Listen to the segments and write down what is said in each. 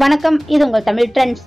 வணக்கம் இது உங்கள் தமிழ் ட்ரெண்ட்ஸ்.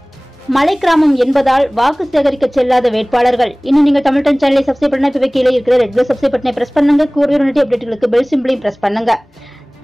மலை கிராமம் என்பதால் வாக்கு சேகரிக்க செல்லாத வேட்பாளர்கள். இன்னும் நீங்க தமிழ் ட்ரெண்ட் சேனலை சப்ஸ்கிரைப் பண்ண இப்ப கீழே இருக்கிற ரெட் கலர் சப்ஸ்கிரைப் பட்டனை பிரஸ் பண்ணுங்க. கூறிய அப்டேட்டுகளுக்கு பெல் சிம்பிளையும் பிரஸ் பண்ணுங்க.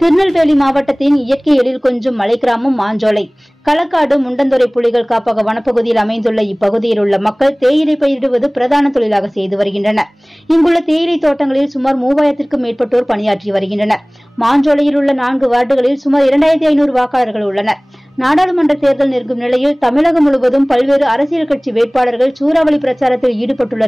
திருநெல்வேலி மாவட்டத்தின் இயற்கை எழில் கொஞ்சம் மலை கிராமம் மாஞ்சோலை. களக்காடு முண்டந்துறை புலிகள் காப்பக வனப்பகுதியில் அமைந்துள்ள இப்பகுதியில் உள்ள மக்கள் தேயிலை பயிரிடுவது பிரதான தொழிலாக செய்து வருகின்றனர். இங்குள்ள தேயிலை தோட்டங்களில் சுமார் மூவாயிரத்திற்கும் மேற்பட்டோர் பணியாற்றி வருகின்றனர். மாஞ்சோலையில் உள்ள நான்கு வார்டுகளில் சுமார் இரண்டாயிரத்தி ஐநூறு வாக்காளர்கள் உள்ளனர். நாடாளுமன்ற தேர்தல் நெருங்கும் நிலையில் தமிழகம் முழுவதும் பல்வேறு அரசியல் கட்சி வேட்பாளர்கள் சூறாவளி பிரச்சாரத்தில் ஈடுபட்டுள்ள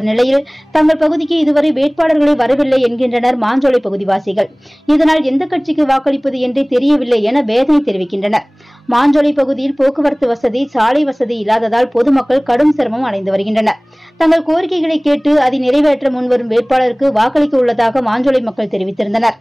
நிலையில் தங்கள் பகுதிக்கு இதுவரை வேட்பாளர்களை வரவில்லை என்கின்றனர் மாஞ்சோலை பகுதிவாசிகள். இதனால் எந்த கட்சிக்கு வாக்களிப்பது என்றே தெரியவில்லை என வேதனை தெரிவிக்கின்றனர். மாஞ்சோலை பகுதியில் போக்குவரத்து வசதி சாலை வசதி இல்லாததால் பொதுமக்கள் கடும் சிரமம் அடைந்து வருகின்றனர். தங்கள் கோரிக்கைகளை கேட்டு அதை நிறைவேற்ற முன்வரும் வேட்பாளருக்கு வாக்களிக்க உள்ளதாக மாஞ்சோலை மக்கள் தெரிவித்திருந்தனர்.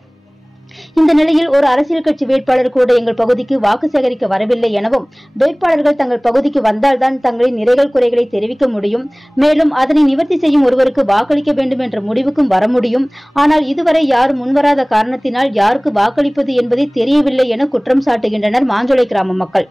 இந்த நிலையில் ஒரு அரசியல் கட்சி வேட்பாளர் கூட எங்கள் பகுதிக்கு வாக்கு சேகரிக்க வரவில்லை எனவும் வேட்பாளர்கள் தங்கள் பகுதிக்கு வந்தால்தான் தங்களின் நிறைகள் குறைகளை தெரிவிக்க முடியும். மேலும் அதனை நிவர்த்தி செய்யும் ஒருவருக்கு வாக்களிக்க வேண்டும் என்ற முடிவுக்கும் வர முடியும். ஆனால் இதுவரை யாரும் முன்வராத காரணத்தினால் யாருக்கு வாக்களிப்பது என்பதை தெரியவில்லை என குற்றம் சாட்டுகின்றனர் மாஞ்சோலை கிராம மக்கள்.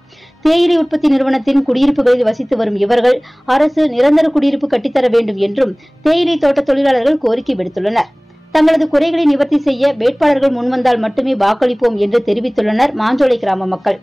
தேயிலை உற்பத்தி நிறுவனத்தின் குடியிருப்புகளில் வசித்து வரும் இவர்கள் அரசு நிரந்தர குடியிருப்பு கட்டித்தர வேண்டும் என்றும் தேயிலை தோட்ட தொழிலாளர்கள் கோரிக்கை விடுத்துள்ளனர். தங்களது குறைகளை நிவர்த்தி செய்ய வேட்பாளர்கள் முன்வந்தால் மட்டுமே வாக்களிப்போம் என்று தெரிவித்துள்ளனர் மாஞ்சோலை கிராம மக்கள்.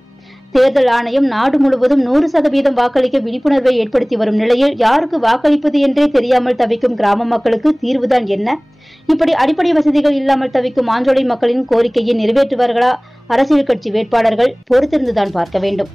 தேர்தல் ஆணையம் நாடு முழுவதும் நூறு சதவீதம் வாக்களிக்க விழிப்புணர்வை ஏற்படுத்தி வரும் நிலையில் யாருக்கு வாக்களிப்பது என்றே தெரியாமல் தவிக்கும் கிராம மக்களுக்கு தீர்வுதான் என்ன? இப்படி அடிப்படை வசதிகள் இல்லாமல் தவிக்கும் மாஞ்சோலை மக்களின் கோரிக்கையை நிறைவேற்றுவார்களா? அரசியல் கட்சி வேட்பாளர்கள் பொறுத்திருந்துதான் பார்க்க வேண்டும்.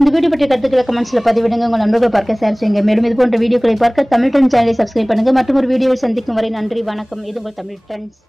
இந்த வீடியோ பற்றிய கருத்துக்களை கமெண்ட்ஸில் பதிவிடுங்க. உங்கள் நண்பர்கள் பார்க்க ஷேர் செய்யுங்க. மேலும் இது போன்ற வீடியோக்களை பார்க்க தமிழ் டென் சேனலை சப்ஸ்கிரைப் பண்ணுங்க. மற்றும் ஒரு வீடியோவை சந்திக்கும் வரை நன்றி வணக்கம். இது உங்கள் தமிழ் ட்ரெண்ட்ஸ்